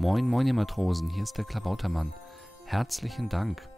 Moin, moin ihr Matrosen, hier ist der Klabautermann. Herzlichen Dank.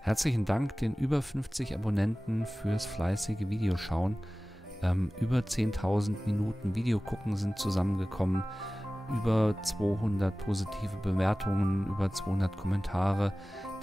Herzlichen Dank den über 50 Abonnenten fürs fleißige Videoschauen. Ähm, über 10.000 Minuten Video gucken sind zusammengekommen. Über 200 positive Bewertungen, über 200 Kommentare.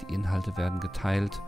Die Inhalte werden geteilt.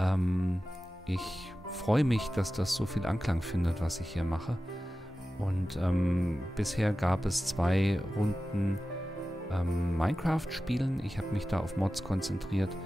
Ähm, ich freue mich, dass das so viel Anklang findet, was ich hier mache. Und ähm, bisher gab es zwei Runden ähm, Minecraft spielen. Ich habe mich da auf Mods konzentriert,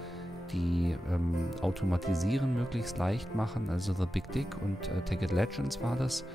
die ähm, automatisieren möglichst leicht machen. Also The Big Dick und äh, Ticket Legends war das.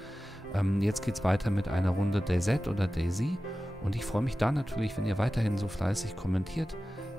Ähm, jetzt geht es weiter mit einer Runde DayZ oder Daisy. Und ich freue mich da natürlich, wenn ihr weiterhin so fleißig kommentiert,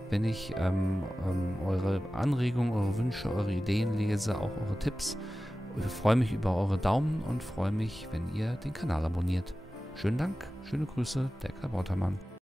wenn ich ähm, ähm, eure Anregungen, eure Wünsche, eure Ideen lese, auch eure Tipps. Ich freue mich über eure Daumen und freue mich, wenn ihr den Kanal abonniert. Schönen Dank, schöne Grüße, der Klabautermann.